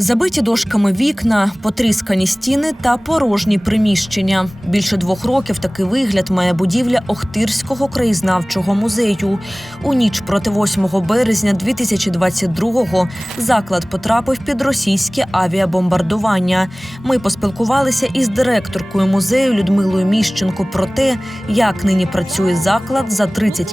Забиті дошками вікна, потріскані стіни та порожні приміщення. Більше двох років такий вигляд має будівля Охтирського краєзнавчого музею. У ніч проти 8 березня 2022-го заклад потрапив під російське авіабомбардування. Ми поспілкувалися із директоркою музею Людмилою Міщенко про те, як нині працює заклад за 30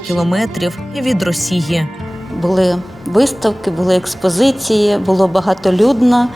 кілометрів від Росії. Були виставки, були експозиції, було багатолюдно.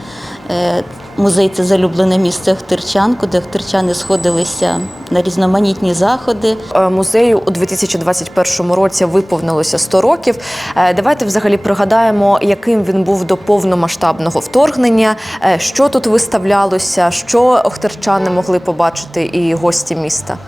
Е, Музей це залюблене місце Охтирчан, куди охтирчани сходилися на різноманітні заходи. Е, Музею у 2021 році виповнилося 100 років. Е, Давайте взагалі пригадаємо, яким він був до повномасштабного вторгнення, що тут виставлялося, що охтерчани могли побачити і гості міста.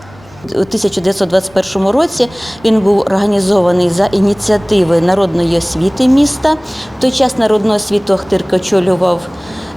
У 1921 році він був організований за ініціативи народної освіти міста. В той час народну освіту Охтирка очолював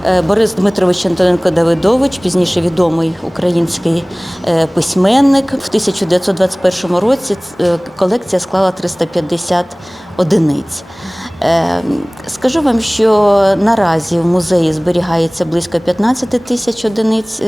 е, Борис Дмитрович Антоненко Давидович, пізніше відомий український е, письменник. В 1921 році е, колекція склала 350 одиниць. Скажу вам, що наразі в музеї зберігається близько 15 тисяч одиниць.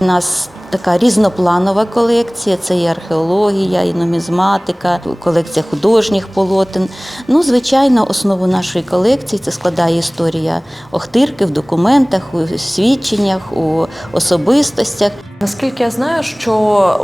У нас така різнопланова колекція: це і археологія, і нумізматика, колекція художніх полотен. Ну, звичайно, основу нашої колекції це складає історія Охтирки в документах, у свідченнях, у особистостях. Наскільки я знаю, що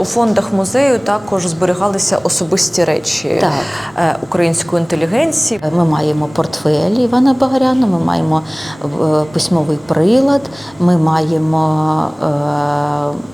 у фондах музею також зберігалися особисті речі Так. е, української інтелігенції. Ми маємо портфель Івана Багаряна, ми маємо е, письмовий прилад, ми маємо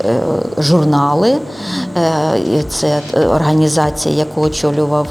е, журнали. Це організація, яку очолював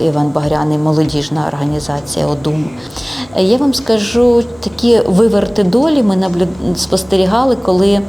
Іван Багрян, і молодіжна організація ОДУМ. Я вам скажу, такі виверти долі ми спостерігали, коли.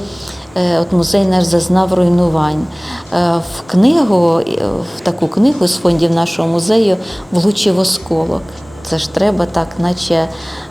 Е, От музей наш зазнав руйнувань. Е, В книгу, е, в таку книгу з фондів нашого музею влучив осколок. Це ж треба так, наче,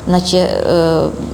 наче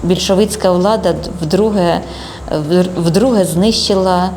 більшовицька влада вдруге, вдруге знищила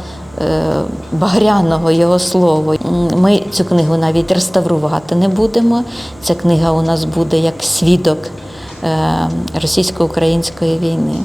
Багряного його слово. Ми цю книгу навіть реставрувати не будемо. Ця книга у нас буде як свідок російсько-української війни.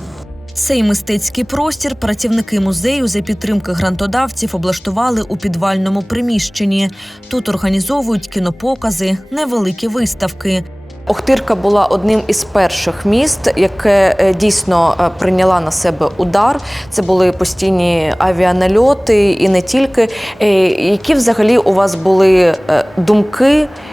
Цей мистецький простір працівники музею за підтримки грантодавців облаштували у підвальному приміщенні. Тут організовують кінопокази, невеликі виставки. Охтирка була одним із перших міст, яке е, дійсно е, прийняла на себе удар. Це були постійні авіанальоти і не тільки. Е, Які взагалі у вас були думки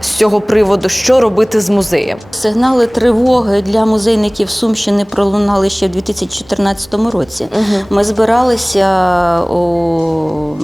з цього приводу, що робити з музеєм? Сигнали тривоги для музейників Сумщини пролунали ще в 2014 році. Ми збиралися у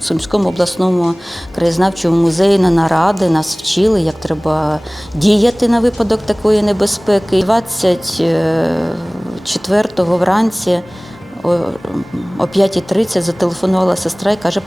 Сумському обласному краєзнавчому музеї на наради. Нас вчили, як треба діяти на випадок такої небезпеки. 24-го вранці. О о 5.30 зателефонувала сестра і каже,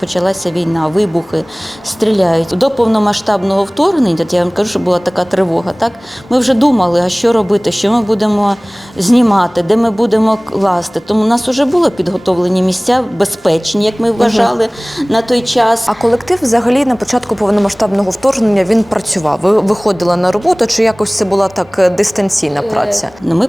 почалася війна, вибухи, стріляють. До повномасштабного вторгнення, я вам кажу, що була така тривога. Так? Ми вже думали, а що робити, що ми будемо знімати, де ми будемо класти. Тому у нас вже було підготовлені місця, безпечні, як ми вважали на той час. А колектив взагалі на початку повномасштабного вторгнення він працював. Ви виходили на роботу, чи якось це була так е, дистанційна праця? Ну, Ми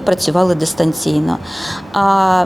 працювали дистанційно. А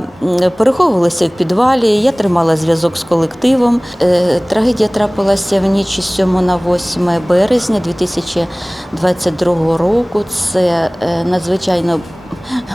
переховувалися в підвалі. Я тримала зв'язок з колективом. Е, Трагедія трапилася в ніч із 7 на 8 березня 2022 року. Це е, надзвичайно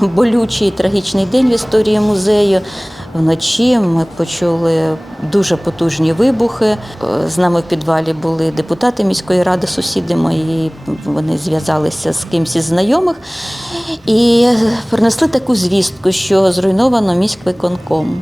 болючий і трагічний день в історії музею. Вночі ми почули дуже потужні вибухи. Е, З нами в підвалі були депутати міської ради, сусіди мої. Вони зв'язалися з кимсь із знайомих і принесли таку звістку, що зруйновано міськвиконком.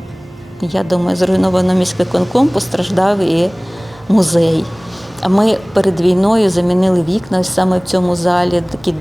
Я думаю, зруйновано міськвиконком, постраждав і музей. Ми перед війною замінили вікна саме в цьому залі. Такі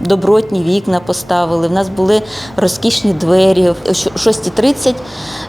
добротні вікна поставили. В нас були розкішні двері. О 6.30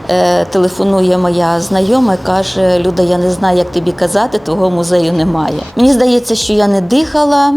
е, телефонує моя знайома і каже: Люда, я не знаю, як тобі казати, твого музею немає. Мені здається, що я не дихала.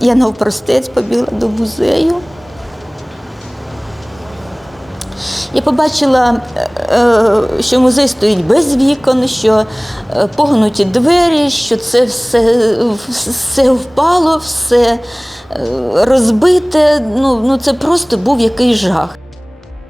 Я навпростець побігла до музею. Я побачила, е, е, що музей стоїть без вікон, що е, погнуті двері, що це все, все впало, все розбите. Ну, ну це просто був якийсь жах.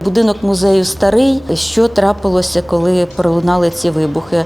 Будинок музею старий. Що трапилося, коли пролунали ці вибухи?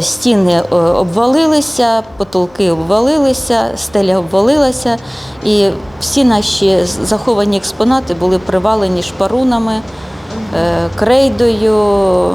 Стіни обвалилися, потолки обвалилися, стеля обвалилася, і всі наші заховані експонати були привалені шпарунами, крейдою,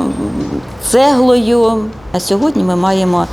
цеглою. А сьогодні ми маємо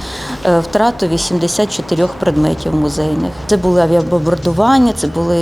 е, втрату 84 предметів музейних. Це були авіабомбардування, це була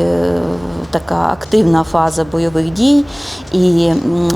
така активна фаза бойових дій, і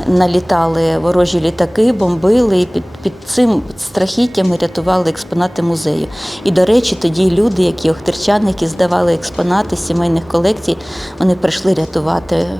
налітали ворожі літаки, бомбили, і під, під цим страхіттям рятували експонати музею. І, до речі, тоді люди, які охтирчани, які здавали експонати сімейних колекцій, вони прийшли рятувати е,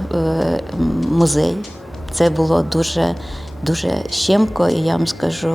музей. Це було дуже дуже щемко, і я вам скажу,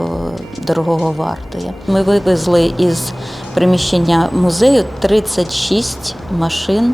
дорогого вартує. Ми вивезли із приміщення музею 36 машин.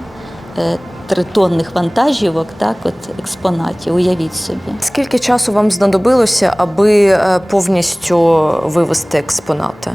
е, Тритонних вантажівок, так, от експонатів, уявіть собі. Скільки часу вам знадобилося, аби е, повністю вивести експонати?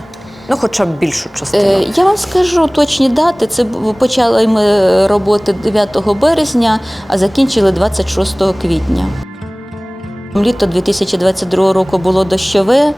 Ну, хоча б більшу частину. Е, Я вам скажу точні дати. Це почали ми роботи 9 березня, а закінчили 26 квітня. Літо 2022 року було дощове.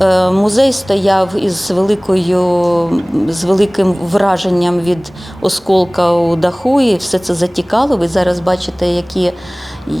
Е, Музей стояв із великою з великим враженням від осколка у даху, і все це затікало. Ви зараз бачите, які,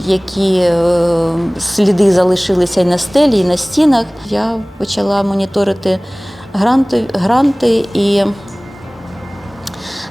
які е, сліди залишилися і на стелі, і на стінах. Я почала моніторити гранти, гранти і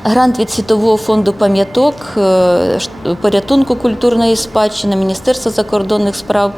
Грант від Світового фонду пам'яток, е, порятунку культурної спадщини, Міністерства закордонних справ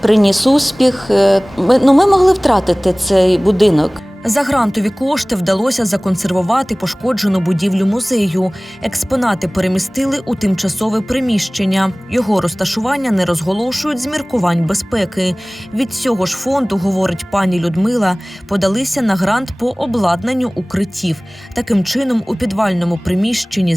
приніс успіх. Е, Ми, ну, ми могли втратити цей будинок. За грантові кошти вдалося законсервувати пошкоджену будівлю музею. Експонати перемістили у тимчасове приміщення. Його розташування не розголошують з міркувань безпеки. Від цього ж фонду, говорить пані Людмила, подалися на грант по обладнанню укриттів. Таким чином, у підвальному приміщенні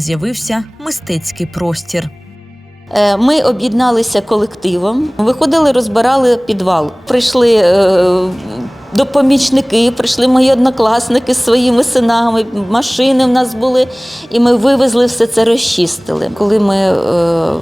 з'явився мистецький простір. Е, Ми об'єдналися колективом, виходили, розбирали підвал. Прийшли допомічники, прийшли мої однокласники з своїми синами, машини в нас були, і ми вивезли все це, розчистили. Коли ми е,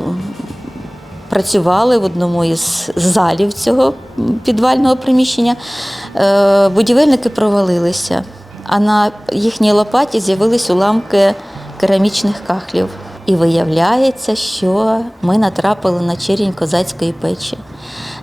працювали в одному із залів цього підвального приміщення, е, будівельники провалилися, а на їхній лопаті з'явились уламки керамічних кахлів. І виявляється, що ми натрапили на черінь козацької печі.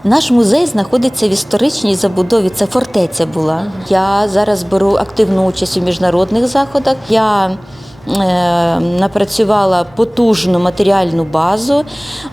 Наш музей знаходиться в історичній забудові. Це фортеця була. Я зараз беру активну участь у міжнародних заходах. Я е, напрацювала потужну матеріальну базу.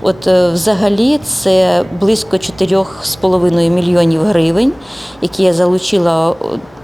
От е, взагалі це близько 4,5 мільйонів гривень, які я залучила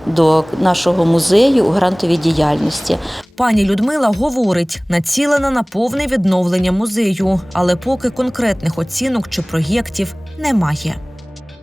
до нашого музею у грантовій діяльності. Пані Людмила говорить, націлена на повне відновлення музею, але поки конкретних оцінок чи проєктів немає.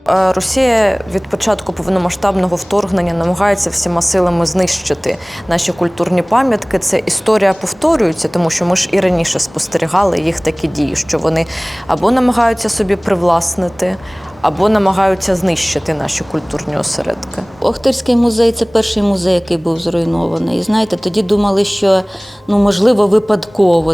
Росія від початку повномасштабного вторгнення намагається всіма силами знищити наші культурні пам'ятки. Це історія повторюється, тому що ми ж і раніше спостерігали їх такі дії, що вони або намагаються собі привласнити, або намагаються знищити наші культурні осередки. Охтирський музей це перший музей, який був зруйнований. І знаєте, тоді думали, що ну можливо випадково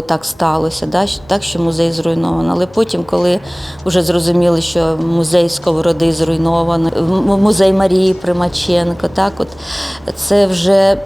так сталося, да? так що музей зруйнований. Але потім, коли вже зрозуміли, що музей Сковороди зруйнований, музей Марії Примаченко, так от це вже е,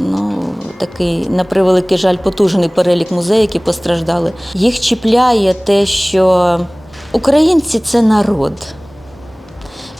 ну, такий, на превеликий жаль, потужний перелік музеїв, які постраждали. Їх чіпляє те, що українці це народ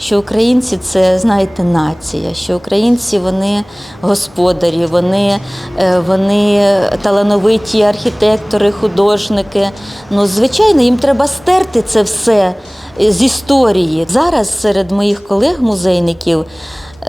що українці це, знаєте, нація, що українці вони господарі, вони, е, вони талановиті архітектори, художники. Ну, звичайно, їм треба стерти це все з історії. Зараз серед моїх колег-музейників.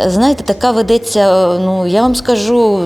Знаєте, така ведеться, е, ну я вам скажу,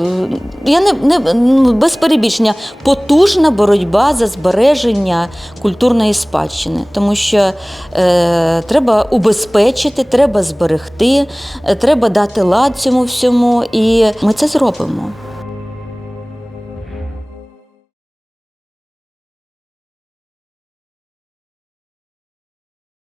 я не, не ну, без перебільшення, потужна боротьба за збереження культурної спадщини, тому що е, треба убезпечити, треба зберегти, е, треба дати лад цьому всьому, і ми це зробимо.